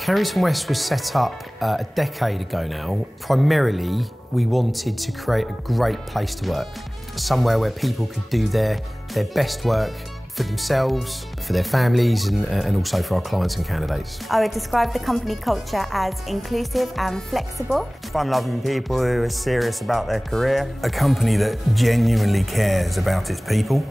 Carrington West was set up uh, a decade ago now. Primarily, we wanted to create a great place to work, somewhere where people could do their, their best work for themselves, for their families, and, uh, and also for our clients and candidates. I would describe the company culture as inclusive and flexible. Fun-loving people who are serious about their career. A company that genuinely cares about its people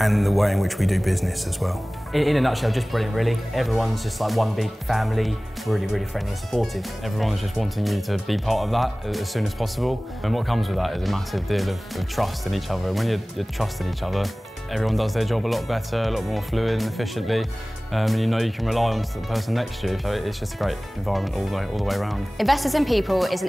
and the way in which we do business as well. In, in, a nutshell, just brilliant really. Everyone's just like one big family, really, really friendly and supportive. Everyone's just wanting you to be part of that as soon as possible. And what comes with that is a massive deal of, of trust in each other. And when you're, you're trusting each other, everyone does their job a lot better, a lot more fluid and efficiently. Um, and you know you can rely on the person next to you. So it's just a great environment all the way, all the way around. Investors in People is an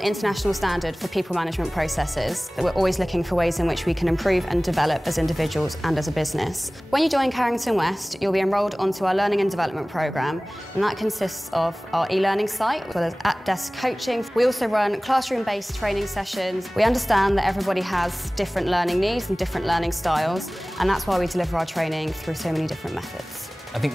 international standard for people management processes. We're always looking for ways in which we can improve and develop as individuals and as a business. When you join Carrington West, you'll be enrolled onto our learning and development programme, and that consists of our e-learning site, as well as at-desk coaching. We also run classroom-based training sessions. We understand that everybody has different learning needs and different learning styles, and that's why we deliver our training through so many different methods. I think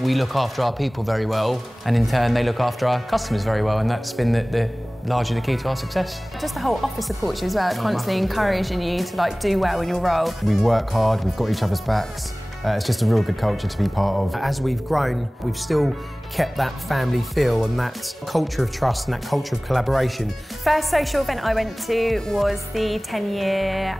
we look after our people very well, and in turn they look after our customers very well, and that's been the, the largely the key to our success. Just the whole office supports you as well, oh, constantly encouraging you to like do well in your role. We work hard, we've got each other's backs. Uh, it's just a real good culture to be part of. As we've grown, we've still kept that family feel and that culture of trust and that culture of collaboration. First social event I went to was the 10 year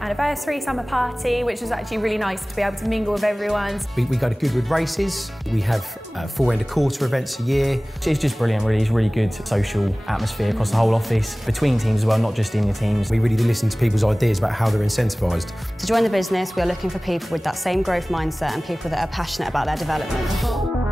anniversary summer party, which was actually really nice to be able to mingle with everyone. We, we go to Goodwood races, we have uh, four end of quarter events a year. It's just brilliant really, it's really good social atmosphere across the whole office, between teams as well, not just in your teams. We really listen to people's ideas about how they're incentivised. To join the business, we are looking for people with that same growth mindset and people that are passionate about their development.